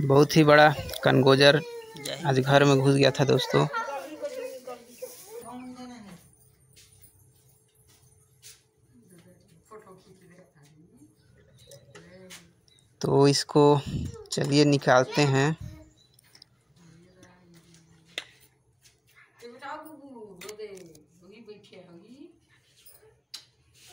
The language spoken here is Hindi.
बहुत ही बड़ा कनगोजर आज घर में घुस गया था दोस्तों। तो इसको चलिए निकालते हैं।